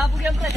Nabog yan, pre.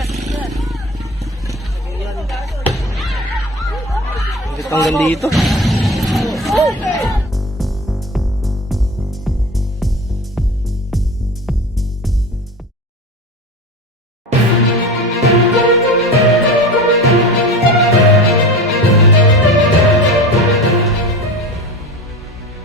Ito hanggang dito. Oh!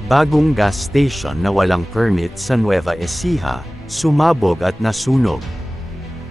Bagong gas station na walang permit sa Nueva Ecija, sumabog at nasunog.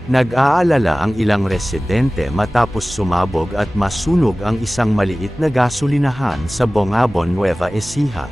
Nag-aalala ang ilang residente matapos sumabog at masunog ang isang maliit na gasolinahan sa Bongabon, Nueva Ecija.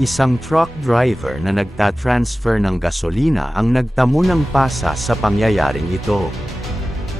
Isang truck driver na nagtatransfer ng gasolina ang nagtamo ng pasa sa pangyayaring ito.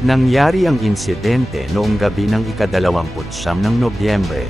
Nangyari ang insidente noong gabi ng ikadalawamputsyam ng Nobyembre,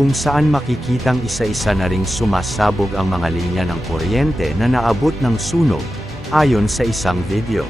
kung saan makikitang isa-isa na ring sumasabog ang mga linya ng kuryente na naabot ng sunog, ayon sa isang video.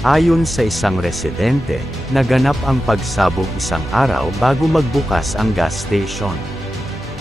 Ayon sa isang residente, naganap ang pagsabog isang araw bago magbukas ang gas station.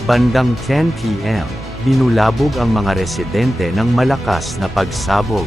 Bandang 10 p.m., binulabog ang mga residente ng malakas na pagsabog.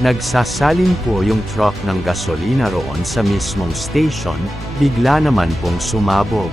Nagsasalin po yung truck ng gasolina roon sa mismong station, bigla naman pong sumabog.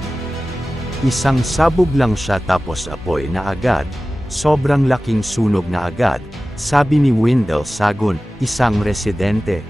Isang sabog lang siya tapos apoy na agad, sobrang laking sunog na agad, sabi ni Wendell Sagun, isang residente.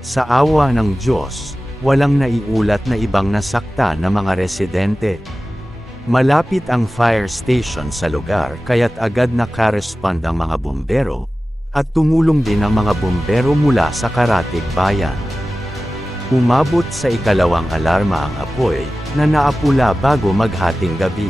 Sa awa ng Diyos, walang naiulat na ibang nasakta na mga residente. Malapit ang fire station sa lugar kaya't agad nakarespond ang mga bumbero, at tumulong din ang mga bumbero mula sa Karatig Bayan. Umabot sa ikalawang alarma ang apoy, na naapula bago maghating gabi.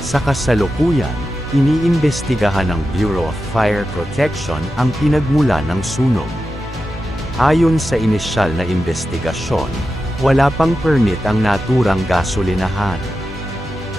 Sa kasalukuyan, iniimbestigahan ng Bureau of Fire Protection ang pinagmula ng sunog. Ayon sa inisyal na investigasyon, wala pang permit ang naturang gasolinahan.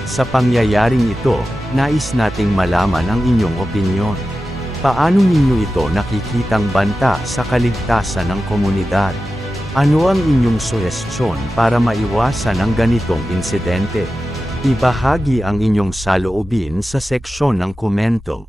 Sa pangyayaring ito, nais nating malaman ang inyong opinyon. Paano ninyo ito nakikitang banta sa kaligtasan ng komunidad? Ano ang inyong suhestyon para maiwasan ang ganitong insidente? Ibahagi ang inyong saloobin sa seksyon ng komento.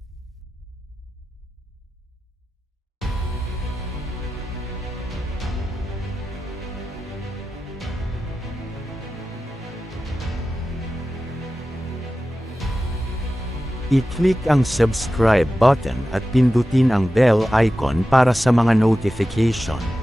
I-click ang subscribe button at pindutin ang bell icon para sa mga notification.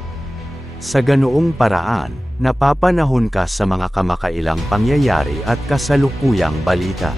Sa ganoong paraan, napapanahon ka sa mga kamakailang pangyayari at kasalukuyang balita.